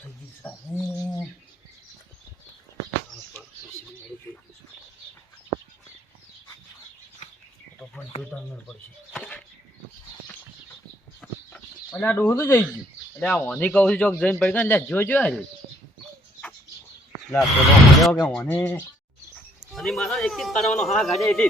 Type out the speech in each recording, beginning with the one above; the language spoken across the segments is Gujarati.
થઈ ગઈ સાહેબ તો પણ ગયું એટલે કહું છું ચોક પડી ગયા ને લે જોજો કે હોની અને મારા એક જ કરવાનો હા ગાડે એટલી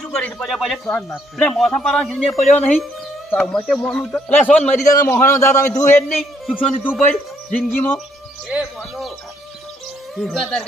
શું કરી પડ્યા પડ્યા એટલે મોથા પાડવા જીને પડ્યો નહીં તાવ માટે મોનું તો એટલે સોન મરી જાતા મોહાનો જાત અમે તું હેડ નહીં શાંતિ તું પડ જિંદગીમાં? એ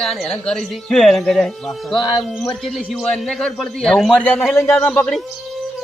કાન હેરાન કરી હતી શું હેરાન કર્યા તો આ ઉંમર કેટલી શી હોય ને ખબર પડતી એ ઉંમર જ્યાં નહીં લઈને જાતા પકડી.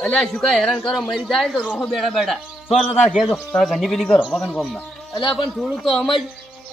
અલ્યા શું કા હેરાન કરો મરી જાય તો રોહો બેઠા બેઠા. તો તાર ઘેર તારા ઘરની પેલી કરો મગન કોમના અલ્યા પણ થોડું તો સમજ.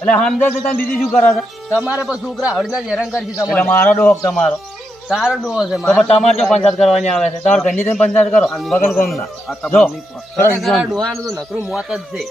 એટલે સમજે છે તમે બીજું શું કરો છો? તમારે પણ છોકરા હળના જ હેરાન કરશે તમારે. મારો ડોહક તમારો? તારો ડોહો છે તો તમારે જો પંચાયત કરવાની આવે છે? તમારે ઘરની તમે પંચાયત કરો બગન કોમના જો ખરેખર ડોહાનું તો નકરું મોત જ છે.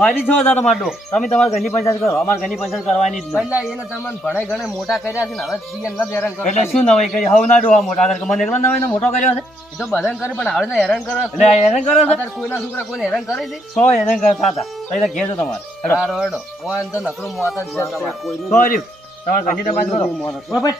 મારી છો જા માટો તમે તમારા ઘરની પંચાયત કરો. અમારે ઘરની પંચાયત કરવાની જ નહીં. પહેલા એને તમને ભણે ઘણે મોટા કર્યા છે ને હવે તું એને હેરાન કરો એટલે શું નવાઈ કરી? હવ ના ડોહા મોટા. કરે મને એકલા નવાઈ મોટો કર્યો છે? એ તો બધાને કરે પણ હળને હેરાન કરો. એટલે હેરાન કરો છે? કોઈના છોકરા કોઈને હેરાન કરે છે? સો હેરાન કરતા હતા એટલે ઘેર છો તમારે. હેડો. તારો હડો. ઓન તો નકરું મોત જ છે તમારે. સોરી તમારે ઘરની તમે કરો. બરાબર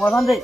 મોઢામાં દે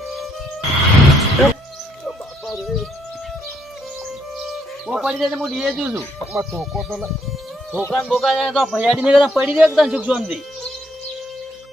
ઓ પડી જાય તો હું ડીએ છું. છું છોકરા બોકા જાય તો ભૈયાડી ને પડી દે એકદમ સુખ શાંતિ?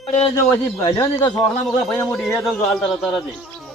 અરે જો પછી ભલ્યો ને તો સોખલા મોકલા ભાઈ હું ડીએ તો હાલ તરત તરત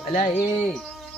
એટલે એ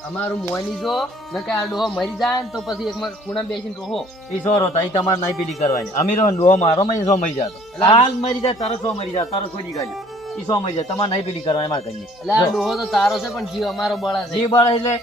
અમારું મોની જો ને કે આ ડોહો મરી જાય ને તો પછી એકમાં ખૂણા બેસીને રોહો. એ સો રોતા ઈ તમારે નહીં પીડી કરવાની. અમીરો ડોહો મારો મય સો મરી જાતો હાલ મરી જાય તરત સો મરી જાય તરત કોઈ કાઢ્યું એ સો મરી જાય તમારે નહીં પીડી કરવાની મારે ઘરની એટલે આ ડોહો તો તારો છે પણ જીવ અમારો બળા છે. જીવ બળા એટલે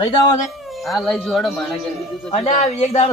લઈ જાવો છે. આ લઈ જોડો મારા ઘેર. બીજું અને આ એક દાડો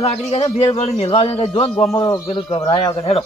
મેલવા જો ને ગોમો પેલું વગર હેડો.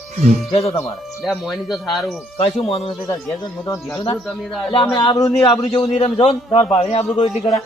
કેજો તમારે. લે મોની તો સારું. કશું મોનું નથી તાર જો ને કીધું ના. તમે એટલે અમે આબરૂ ની આબરૂ જેવું રમે. જો ને ભાઈ આબરૂ કોઈ એટલી કરા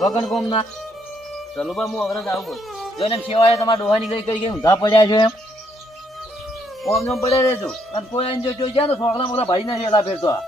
વગન કોમ ના. ચલો બા હું અવરત આવું જોઈને એમ સેવાય તમારા ડોહાની ગઈ કરી ગઈ ઊંધા પડ્યા છો એમ? ઓમ રહેજો અને કોઈ આઈને જો જોઈ જાય તો છોકરા મોકલા ભાઈ ના છેલા ફેરતો આ.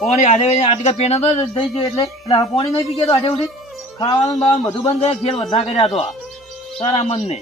પોણી આજે આટલા પેના તો થઈ ગયું એટલે. એટલે પોણી નહીં પી ગયા તો આજે ઉઠી ખાવાનું બાવાનું બધું બંધ કર્યા ખેલ વધા કર્યા તો. તારા મનને.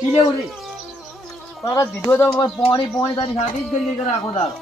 પી લે ઉઠી તારા દીધો તો પોણી પોણી તારી સાથી જ કરી કરે તારો દારો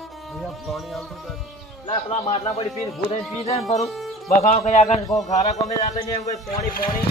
લા પેલા માટલા પડી પીને ભૂત થઈને પી જાય ને પરું બખાડો કર્યા આગળ કોઈ ખારા કોમે જાતો કોઈ પોણી પોણી.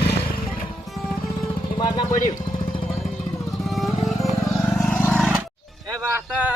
માટલા પડ્યું એ વાસ્તાય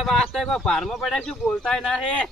એ ભારમાં પડ્યા શું બોલતાય ના હે.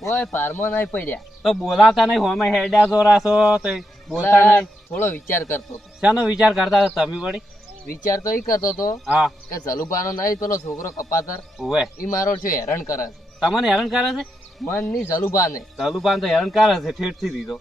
કોઈ પારમાં નહીં પડ્યા. તો બોલાવતા નહીં હોમે હેડ્યા જોરાશો તો બોલતા નહીં. થોડો વિચાર કરતો હતો. શાનો વિચાર કરતા હતા તમે વળી? વિચાર તો એ કરતો હતો હા. કે જલુબાનો નહીં પેલો છોકરો કપાતર ઓવે. એ મારો છે હેરાન કરે છે. તમને હેરાન કરે છે? મનની જલુબાને તલુપાન તો હેરાન કરે છે ઠેઠથી દીધો.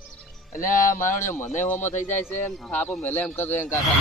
એટલે મારો જો મને હોમો થઈ જાય છે થાપો મેલે એમ કરતો એમ કાકા.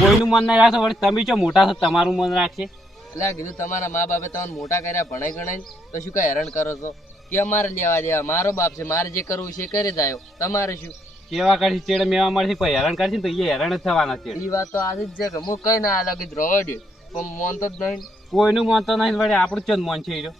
કોઈનું મન નહીં રાખતો વળી તમે જો મોટા છો તમારું મન રાખશે. એટલે કીધું તમારા મા બાપે તમને મોટા કર્યા ભણાઈ ગણાય તો શું કઈ હેરાન કરો છો? કે અમારે લેવા દેવા? મારો બાપ છે મારે જે કરવું છે કરી જ આવ્યો તમારે શું? કેવા કાઢી ચેડ મેવા મળશે પછી હેરાન કરશે ને તો એ હેરાન જ થવાના છે. એ વાત તો આજે જ છે કે હું કઈ ના અલગ રવા દે પણ મોન તો જ નહીં. કોઈનું મોન તો નહીં વળી આપણું ચંદ મન છે એ.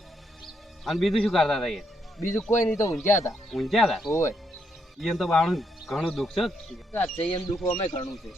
અને બીજું શું કરતા હતા એ? બીજું કોઈ નહીં તો ઊંઝ્યા હતા ઊંઝ્યા હતા હોય એમ તો બાણું ઘણું દુઃખ છે. એમ દુઃખો અમે ઘણું છે.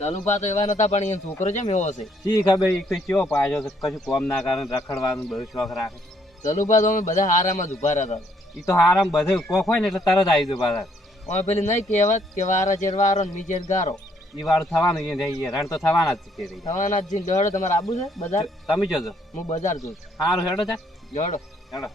ચાલુભા તો એવા નતા પણ એ છોકરો છે એવો છે? શી ખબર? એક તો કેવો પાછો છે કશું કોમ ના કારણ રખડવાનું બહુ શોખ રાખે. ચાલુભા તો અમે બધા હારામાં જ ઊભા રહેતા એ તો હારામ બધે કોક હોય ને એટલે તરત આવી દો પાછા અમે પેલી નહીં કહેવત કે વારા ચેર વારો ને મીચેર ગારો. એ વાળું થવાનું એ જઈએ રણ તો થવાના જ છે થવાના જ છે દોડો તમારે આબુ છે બજાર? તમે જોજો હું બજાર જોઉં છું. સારું હેડો છે દોડો. હેડો.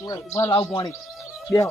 ઊભા લાવ પાણી. બેહો.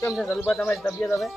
કેમ છે જલબા તમારી તબિયત હવે?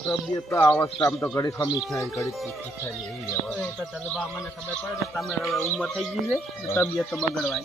તબિયત તો અવસ્થામાં તો ઘડી ખમી થાય ઘડી પૂછી થાય એવી રહેવા તો તો બા મને ખબર પડે કે તમે હવે ઉંમર થઈ ગઈ છે તબિયત તો બગડવાય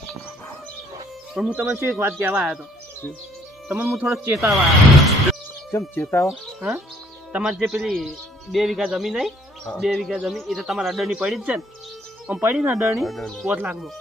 પણ હું તમને શું એક વાત કહેવા આવ્યો હતો તમને હું થોડો ચેતાવા કેમ ચેતાવા? હા? તમારે જે પેલી બે વીઘા જમીન આવી બે વીઘા જમીન એ તો તમારા અડરની પડી જ છે ને. આમ પડી ને અડરની. પોત લાખનું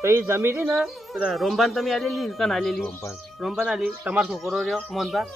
તો એ જમીન ને રોમભાન રોમબાન તમે આલેલી કન આલેલી? રોમભાન. રોમબાન આલી તમારો છોકરો રહ્યો મોહનભાઈ.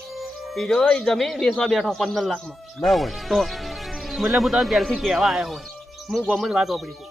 એ જો એ જમીન વેચવા બેઠો પંદર લાખમાં. ના હોય તો મતલબ હું તમને ત્યારથી કહેવા આવ્યો હોય. હું ગમે વાત વાપરી છું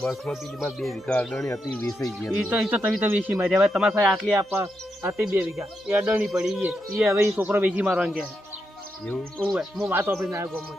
બસમાં પેલીમાં બે વીઘા અડણી હતી વેચાઈ એ તો એ તો તમે તો વેચી મારી. હવે તમારે સાથે આટલી આપવા આટલી બે વીઘા. એ અડણી પડી એ એ હવે એ છોકરો વેચી મારવાનું કે એવું? ઓવે હું વાત વાપરીને આવ્યો ગમે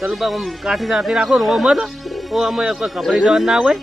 ચાલો બા કાઠી સાથે રાખો રો મત ઓ અમે કપડી જવાનું ના હોય.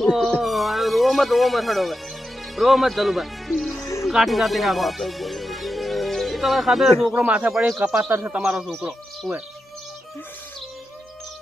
ઓ રો મત રો મત હડો રો મત ચાલુ બા. કાઠી સાથે રાખો એ તો હવે ખબર છોકરો માથે પડે કપાતર છે તમારો છોકરો.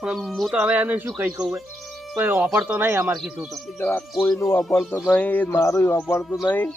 પણ હું તો હવે એને શું કહી કહું હવે? કોઈ વાપરતો નહીં અમારે કીધું તો. કોઈનું વાપરતો નહીં મારું વાપરતો નહીં.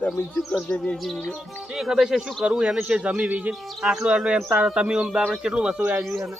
તમે શું કરશે બેસી દીધું ખબર છે શું કરવું એને છે જમી આટલું આટલું એમ તારે તમે આપણે કેટલું વસ્તુ આવ્યું એને?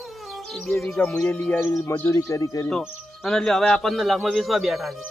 બે વીઘા મુજે લઈ આવી મજૂરી કરી કરી. તો. અને હવે આપણને લાખમાં વીસવા બેઠા છે.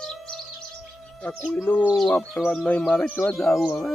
કોઈનું વાપરવાનું નહીં મારે ક્યાં જવું હવે?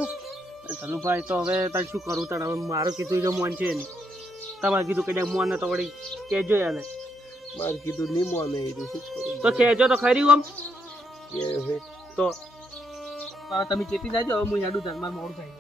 ધનુભાઈ તો હવે તારે શું કરું તારે? હવે મારું કીધું જો મન છે નહીં. તમારે કીધું કે મોન ને તો વળી કહેજો યાને મારે કીધું નહીં મોન એ તો શું તો કહેજો તો ખરી આમ કે તો તમે ચેતી જાજો હવે હું યાડું થાય મારે મોડું થાય.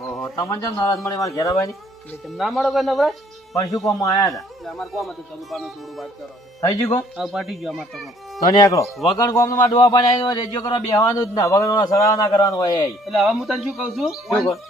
ઓહો તમને જેમ નવરાજ મળે મારા ઘેરાભાઈ તમે ના મળો કે નવરાજ પણ શું કોમ આયા હતા? અમારે કોમ હતું ધનુભાઈનું થોડું વાત કરો. થઈ ગયું કોમ? હવે પાટી ગયો અમારે તો વગણ કોમમાં ડોવા પાણી આવ્યો રેડિયો કરવા બેહવાનું જ ના. વગણ સરાવ ના કરવાનું હોય. એટલે હવે હું તને શું કહું છું?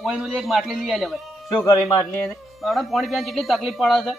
ઓઈનું એક માટલી લઈ ભાઈ શું કરી માટલી એને? આપણે પાણી પીવાની કેટલી તકલીફ પડે છે?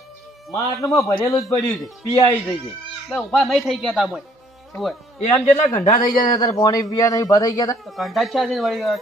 માટલુમાં ભરેલું જ પડ્યું છે. પીઆઈ થઈ જાય એટલે ઊભા નહીં થઈ ગયા તા હોય? એમ જેટલા ઘંટા થઈ જાય ત્યારે પાણી પીવા નહીં ઊભા થઈ ગયા તો? કંઠા જ છે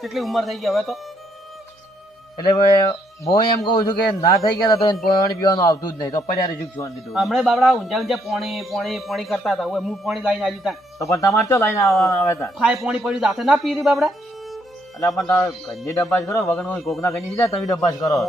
કેટલી ઉંમર થઈ ગઈ હવે તો? એટલે હું એમ કહું છું કે ના થઈ ગયા હતા તો પાણી પીવાનું આવતું જ નહીં. તો પડ્યા રેજુક જોવાનું દીધું હમણાં બાબડા ઊંઝા ઊંઝા પાણી પાણી પાણી કરતા હતા. હું પાણી લાઈને આવી તા. તો પણ તમારે તો લાઈને આવવાના આવે હતા ખાય પાણી પડ્યું દાંતે ના પી રહી બાબડા એટલે પણ તારે ઘરની ડબ્બાજ કરો વગર કોઈ કોકના ઘરની સીધા તમે ડબ્બાજ કરો.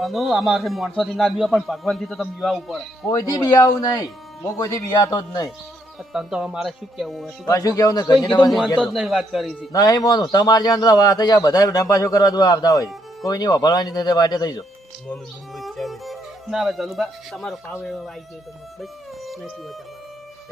અમારે માણસો થી ના બીવા પણ ભગવાનથી તો તમે બીવાવું પડે કોઈથી બિયાવું નહીં. હું કોઈથી બિયાતો જ નહીં. તને તો મારે શું કેવું તું કેવું ને? ડબ્બાજ જ નહીં નહીં વાત કરી છે. નહીં મોનું. તમારે જ્યાં વાત જ બધા ડબ્બાશો કરવા દો આવતા હોય. કોઈ નહીં વાપરવાની નથી વાટે થઈ જાઓ. મોનું દૂધ ચાલે ના હવે ચાલુ તમારો ભાવ એવો આવી ગયો તો બસ નહીં પીવો તમારે.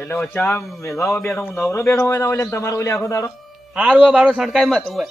એટલે ચા મેલવા બેઠો હું નવરો બેઠો હોય ના ઓલે તમારો ઓલે આખો દાડો. હારું હોય બાળો સણકાય મત હોય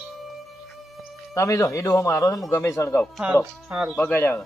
તમે જો એ ડોહો મારો છે હું ગમે સળગાવું હારું હારું. બગાડ્યા.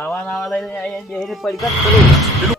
આવા ના આવા લઈને બેહીને પડીકા જ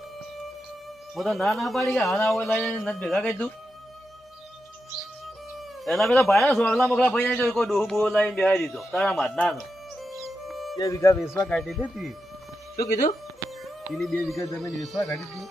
હું તો ના ના પાડી કે આના હોય લઈને નથી ભેગા કરી દઉં એના પેલા ભાઈ સોગલા મોગલા ભાઈ જો કોઈ ડોહું બોહ લઈને બેહાડી દીધો. તારા માત નાનો બે વીઘા વેસવા કાઢી હતી શું કીધું? પેલી બે વીઘા જમીન વેસવા કાઢી દીધી.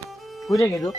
કોને કીધું?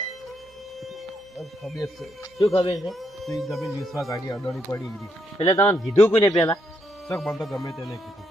ખબર છે. શું ખબર છે? તો એ જમીન કાઢી અડણી પડી ગઈ. એટલે તમને કીધું કોને પેલા? શોખ મને તો ગમે તેને કીધું.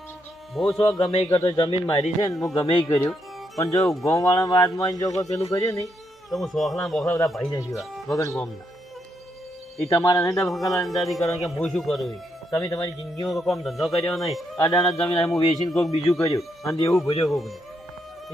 બહુ શોખ ગમે કરતો જમીન મારી છે ને હું ગમે કર્યું. પણ જો ગોવાળા વાદમાં જો કોઈ પેલું કર્યું નહીં તો હું શોખલા ને બોખલા બધા ભાઈ નથી વગર ગોમના. એ તમારા નહીં અંદાજી કરો કે હું શું કરું તમે તમારી જિંદગીમાં કોઈ કોમ ધંધો કર્યો નહીં. અડાણા જમીન આ હું વેચીને કોઈક બીજું કર્યું. અને એવું ભર્યો કોકને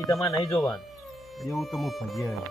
એ તમારે નહીં જોવાનું. એવું તો હું ફરી આવ્યો.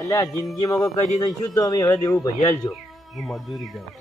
એટલે આ જિંદગીમાં કોઈ કરી નહીં. શું તો અમે હવે દેવું ભજ્યા છો હું મજૂરી જાઉં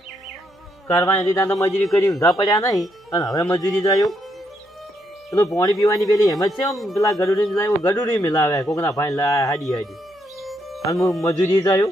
કરવાની હતી ત્યાં તો મજૂરી કરી ઊંધા પડ્યા નહીં. અને હવે મજૂરી જાય પેલું પાણી પીવાની પેલી એમ જ છે પેલા ગડુડી ગડુડી મિલાવે કોકના ભાઈ લાય હાડી હાડી. અને હું મજૂરી જાય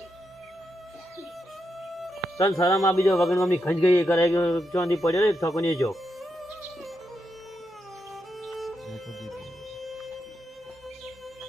તન સરામાં બીજો વગર મમ્મી ખંજ ગઈ કરે ચોંધી પડ્યો ને થકોની જો.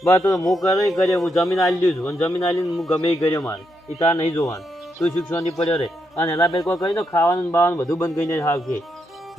બસ તો હું કરે કર્યો હું જમીન આલી છું. જમીન આલીને હું ગમે કર્યો મારે. એ તાર નહીં જોવાનું. તું શિક્ષણથી પડ્યો રે? અને એના પેલા કોઈ કહી ખાવાનું બાવાનું બધું બંધ કરીને આવશે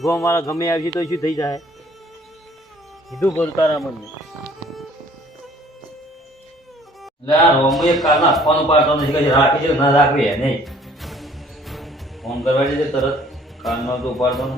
ગોમ વાળા ગમે આવશે તો શું થઈ જાય? કીધું બોલ તારા મને લે રોમુ એક કાલના ફોન ઉપાડતો નથી રાખી છે ના રાખવી નહીં. ફોન કરવા જઈએ તરત. કાનનો તો ઉપાડતો ને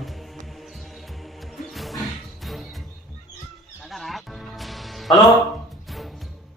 હલો?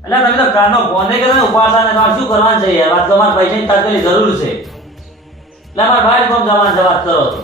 એટલે તમે તો કાનનો ફોન કર્યો ઉપાડતા ને શું કરવાનું છે યાર? વાત તમારે પૈસાની તાત્કાલિક જરૂર છે. એટલે અમારે બહાર કોમ જવાનું છે વાત કરો છો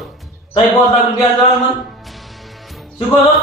તઈ પાંચ લાખ રૂપિયા જવાનું શું કહો છો?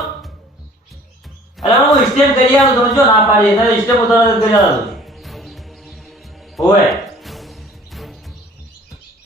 એટલે હું સ્ટેમ કરી આવ્યો તમે જો ના પાડી એટલે સ્ટેમ ઉતારવા કરી આવ્યો હોય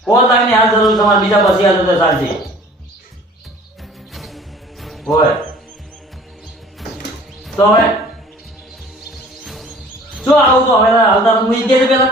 પાંચ લાખની હાલ જરૂર તમારે બીજા પછી હાલ તો ચાલશે હોય. તો હવે? શું આવું તો? હવે આવતા તું મૂકી દેજે પેલા?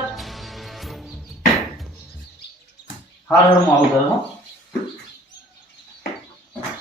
હાર હું આવું ઘરમાં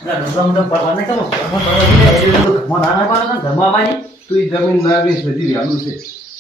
એટલે ઢોકળા તો પરવા નહીં કરો ઘરમાં પરવા નહીં એટલે તો ઘરમાં ના ના પાડો ને? ઘરમાં આવવાની તું ઈ જમીન ના બધી વહેલું છે.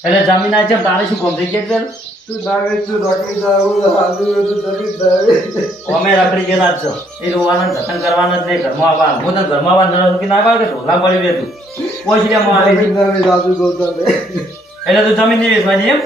એટલે જમીન આ જેમ તારે શું કોમ થઈ ગયા પેલું તું ના તું ના અમે રખડી ગયેલા છો. એ રોવાના ધતન કરવાના જ નહીં ઘરમાં આવવા હું તને ઘરમાં આવવા નરસ મૂકીને આવ્યા કે ઢોલા પડી રહે તું? ના એટલે તું જમીન નહીં વેચવાની એમ?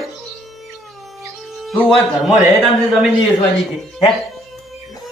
તું હોય ઘરમાં રહે તાન જમીન નહીં વેચવાની હતી હે?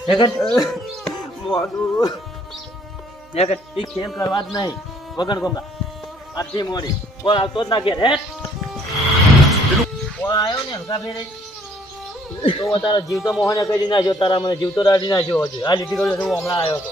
કર મોઢું હે ખેલ કરવા જ નહીં? વગર ગોમા આથી મોડી. કોણ આવતો જ ના ઘેર હે? આવ્યો ને હલકા ફેરે. તો તારા જીવ તો મોહને કરી નાખ્યો તારા મને જીવ તો દાડી નાખ્યો હજુ. આ હું હમણાં આવ્યો હતો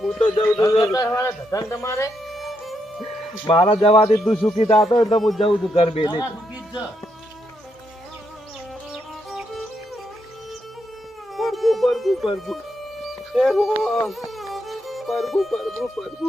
હું તો જઉં છું તમારે? મારા જવાથી તું સુખી થતો તો હું જઉં છું ઘર બેલી પરભુ પરભુ પરભુ પરભુ પરભુ પરગુ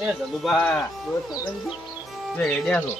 એ રોમ પરગુ પરગુ પરગુ એ સદુભા રે રેડિયા છો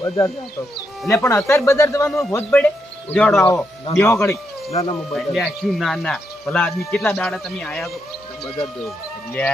બજાર જાતો એટલે પણ અત્યારે બજાર જવાનું ભોજ પડે? જોડો આવો. બેહો ઘડી ના ના હું એટલે શું ના ના. ભલા આદમી કેટલા દાડા તમે આયા છો? બજાર જો એટલે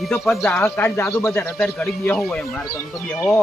ઈ તો પદ જા કાઢ જાદુ બજાર. અત્યારે ઘડી બેહો હોય મારે તમે તો બેહો.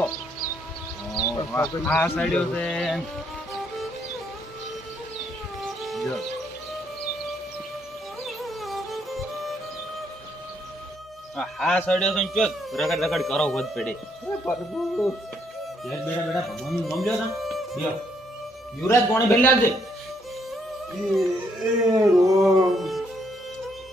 સાઈડ્યો છે. જો. આ સડ્યો છે ને રગડ રગડ કરો વધ પડે બેટા બેટા ભગવાનનું નામ લ્યો તમે યુવરાજ કોણે બેલ લાગજે એ એ રોમ.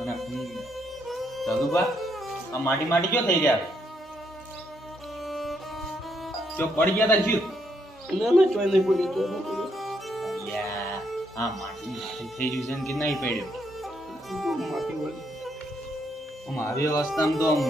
અને સદુબા આ માટી માટી ક્યો થઈ ગયા? જો પડી ગયા તા જીવ ના ના ચોય નહીં પડી તો યા આ માટી માટી થઈ ગયું છે ને કે નહીં પડ્યો? માટી વળી આમ આવી અવસ્થામાં તો આમ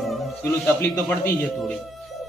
પેલું તકલીફ તો પડતી છે થોડી.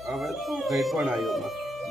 હવે તો કઈ પણ આવ્યો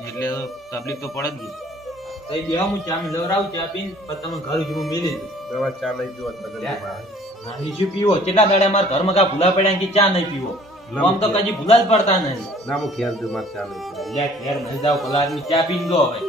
એટલે તકલીફ તો પડે જ નહીં તઈ દેવા હું ચા લવરાવું ચા પીને પછી તમે ઘર જેવું મેલી દવા ચા લઈ પીવો તગન લે. બહાર. ના ઈ શું પીવો. કેટલા દાડે અમારા ઘરમાં કા ભૂલા પડ્યા કે ચા નહીં પીવો? આમ તો કદી ભૂલા જ પડતા નહીં. ના હું ખ્યાલ તો મારે ચા પીવો. લે ઘેર નહીં જાવ ભલા આદમી ચા પીને દો હવે.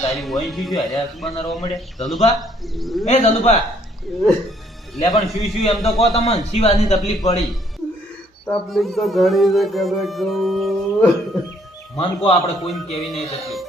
તારી વહી શું શું હર્યા શું રો મળે ધલુભા એ ધલુભા લે પણ શું શું એમ તો કહો તમને શી વાતની તકલીફ પડી? તકલીફ તો ઘણી છે કદાચ. મન કહો આપણે કોઈને કેવી નહીં તકલીફ.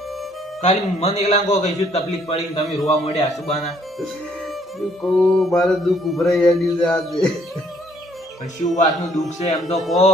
ખાલી મન એકલા કહો કઈ શું તકલીફ પડી ને તમે રોવા મળ્યા સુબાના કહો મારે દુઃખ ઉભરાઈ આલ્યું છે આજે. શું વાતનું દુઃખ છે એમ તો કહો.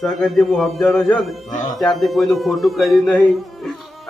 સગત જે હું સમજાણો છો ને. ત્યારથી કોઈનું ખોટું કર્યું નહીં.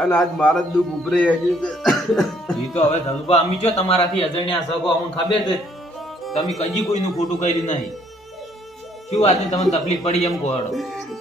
અને આજ મારા દુઃખ ઉભરે ઈ તો હવે ધનુભા અમી જો તમારાથી અજણ્યા સગો અમને ખબર છે. તમે કજી કોઈનું ખોટું કર્યું નહીં. શું વાતની તમને તકલીફ પડી એમ કહો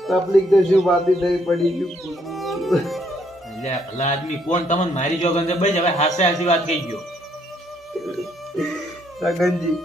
તકલીફ તો શું વાત થઈ પડી ગયું એટલે ભલા આદમી કોણ તમને મારી જો છે ભાઈ હવે હાસે હાસી વાત કહી ગયો. સગનજી.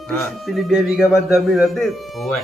પેલી બે વીઘામાં જમીન હતી. હોય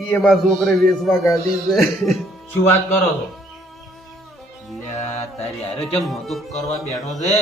ઈ એમાં છોકરે વેચવા કાઢી છે. શું વાત કરો છો? લ્યા, તારી હારે કેમ નહોતું કરવા બેઠો છે?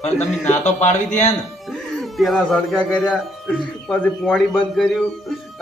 પણ તમે ના તો પાડવી દે ને પેલા સડકા કર્યા પછી પાણી બંધ કર્યું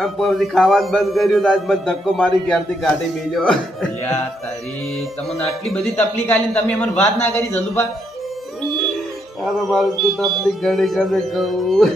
અને પછી ખાવાનું બંધ કર્યું આજ મને ધક્કો મારી ક્યારથી કાઢી મેલ્યો. લ્યા, તારી તમને આટલી બધી તકલીફ આલી તમે મને વાત ના કરી જલુભા. આ તો મારું તું તકલીફ ઘણી કરે કહું.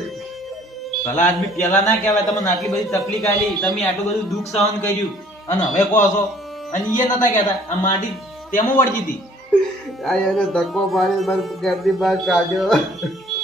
ભલા આદમી પેલા ના કહેવાય તમને આટલી બધી તકલીફ આલી તમે આટલું બધું દુઃખ સહન કર્યું. અને હવે કહો છો અને એ નતા કહેતા. આ માટી તેમાં વળગી હતી. આ એને ધક્કો મારી મને ઘરની બહાર કાઢ્યો.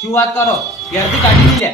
શું વાત કરો? ઘેરથી કાઢી લે.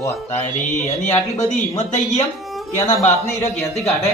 ઓ તારી અને આટલી બધી હિંમત થઈ ગઈ એમ? કે એના બાપને હીરો ઘેરથી કાઢે.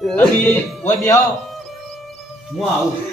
તમે ઓય બેહો. હું આવું.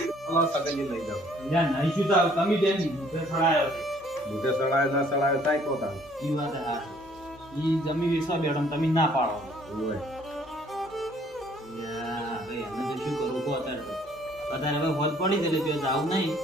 સગનજી લઈ જાવ યાર નહીં શું તો તમે બેન મુઠે સડાયો મુઠે સડાય ના સડાય થાય તો તાર ઈ વાત આ ઈ જમી વિશ્વા બેડમ તમે ના પાડો. ઓય. અત્યારે હવે હોલ પડી ગયેલી તો જાવું નહીં.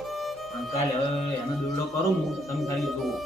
અને કાલે હવે એનો દોરડો કરું હું. તમે ખાલી જુઓ.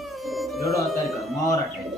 જોડો અત્યારે ઘરમાં ઓરા ટાઈમ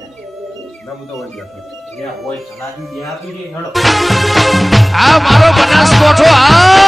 ના હું તો વળી હોય સલાહ આપી દે હેડો. આ મારો બનાસકોઠો આ